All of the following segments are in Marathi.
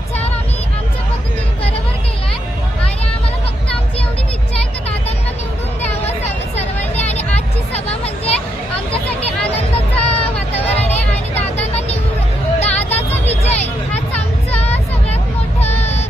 प्रचार आम्ही आमच्या पद्धतीने बरोबर केलाय. आणि आम्हाला फक्त आमची एवढीच इच्छा आहे की दादांना निवडून द्यावं सर्व- सर्वांनी. आणि आजची सभा म्हणजे आमच्यासाठी आनंदाचं वातावरण आहे. आणि दादांना निवड दादाचा विजय हाच आमचा सगळ्यात मोठा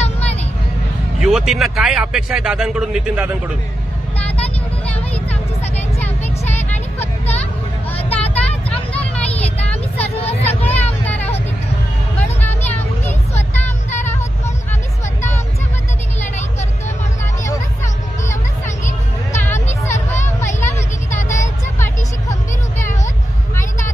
सन्मान आहे. युवतींना काय अपेक्षा आहे दादांकडून नितीन दादांकडून?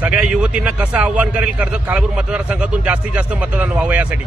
सगळ्या युवतींना कसं आव्हान करेल कर्जत खालापूर मतदारसंघातून जास्तीत जास्त मतदान व्हावं यासाठी?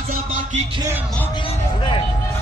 एकला राजा बाकी खेळ